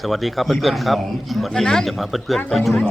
สวัสดีครับเพื่อนๆครับ วันนี้ผมจะพาเพื่อนๆไปชม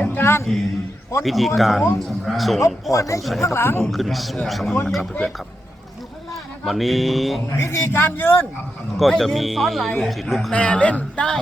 พิธีการส่งพ่อทองใสครับทุกคนขึ้นสู่สวรรค์นะครับเพื่อนๆครับ วันนี้วิธีการยืนก็จะมีให้ยืนซ้อนไหลูกศิษย์ลูกหาแต่เล่นได้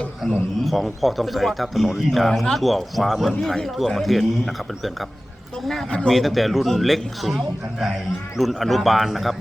ของพ่อทองใสทับถนนจากทั่วฟ้าเมืองไทยทั่วประเทศนะครับเพื่อนๆครับตรงหน้าพัดลมีตั้งแต่รุ่นเล็กสุดรุ่นอนุบาลนะครับ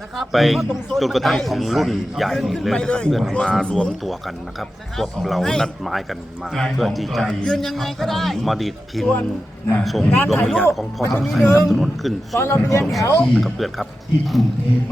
ฝั่งนู้นนะครับไปจนกระทั่งถึงรุ่นใหญ่เลยนะครับเพื่อนมารวมตัวกันนะครับ พวกเรานัดหมายกันมาเพื่อที่จะยืนยังไงก็ได้ มาดีดพินส่งดวงวิญญาณของพ่อทองใสทับถนนขึ้นสู่นะครับเพื่อนครับ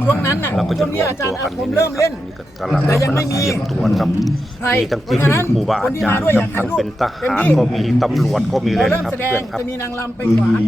ช่วงนั้นน่ะเราก็ช่จะวงรนี้วมอาจาตัรวย์กัอานคมนี่เริ่มนะคเล่รับนนี่ก็กำลังเรากำลังเตรียมตัวนะครับใครมีทั้งที่เป็นครูบาอาจารย์ครับทั้งเป็นทหารก็มีตำรวจก็มีเลเรายเริ่นะมครับแสดเพื่งอนครับจะมีนางรำไปขวาน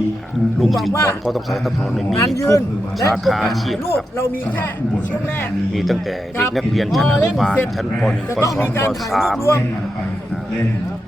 ลูกศิษย์ของพ่อต้องใช้ทับถนนมีงานยืทุนกสาขาอาชีพรูคปรับเรามีแค่ช่วงแรก มีตั้งแต่เด็กนักเรียนชั้นอนุบาลชั้นป .1 ป .2 ป .3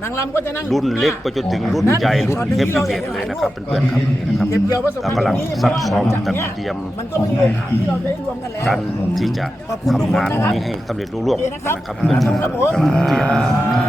นางรำก็จะนั่งรุ่นเล็กไปจนถึงรุ่นใหญ่รุ่นเฮฟวีเวทเลยนะครับเพื่อนๆครับนี่นะครับเก็บเกี่ยวประสบเราการณ์กำลังนี้ซักซ้อมจัดเตรียมมันก็ไม่มีโอกาสที่เราจะได้รวมกันแล้วกันที่จะทำงานนี้ให้สำเร็จรุ่ร่วงนะครับเพื่อนๆครับกำลังเตรียม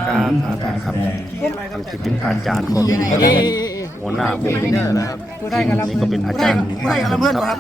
การนะครับทั้งที่เป็นอาจารย์ก็มี หัวหน้าวงนี้นะครับนี่ก็เป็นอาจารย์ครับเพื่อนครับ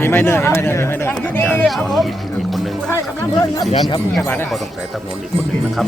นี่ไม่เหนื่อยไม่เหนื่อยไม่เหนื่อยอาจารย์สอนอีกอีกคนหนึ่งใช่ครับเพื่อนครับย้อนครับก็ต้องใส่ตำรวจอีกคนหนึ่งนะครับ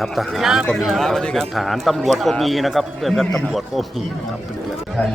ครับทหารก็มีเพื่อนทหารตำรวจก็มีนะครับเพื่อนกันตำรวจก็มีนะครับเพื่อนๆท่าน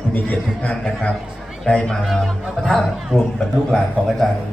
ผู้มีเกียรติทุกท่านนะครับ ได้มาประทับรวมกับลูกหลานของอาจารย์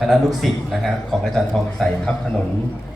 คณะลูกศิษย์นะครับของอาจารย์ทองใสทับถนน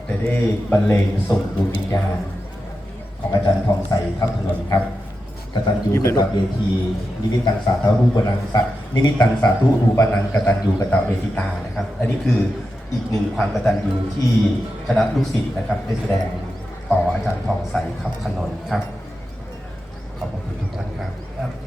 จะได้บรรเลงส่งดวงวิญญาณของอาจารย์ทองใสทับถนนครับก ตัญญูกตเวทีนิมิตังสาธุรูปนังสันิมิตังสาธุรูปนังกตัญญูกตเวทิตานะครับ อันนี้คืออีกหนึ่งความกตัญญูที่คณะลูกศิษย์นะครับ ได้แสดงต่ออาจารย์ทองใสทับถนนครับขอบคุณทุกท่านครับ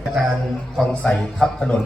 อาจารย์ทองใสทับถนน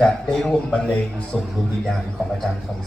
จะได้ร่วมบรรเลงส่งดวงวิญญาณของอาจารย์ทอง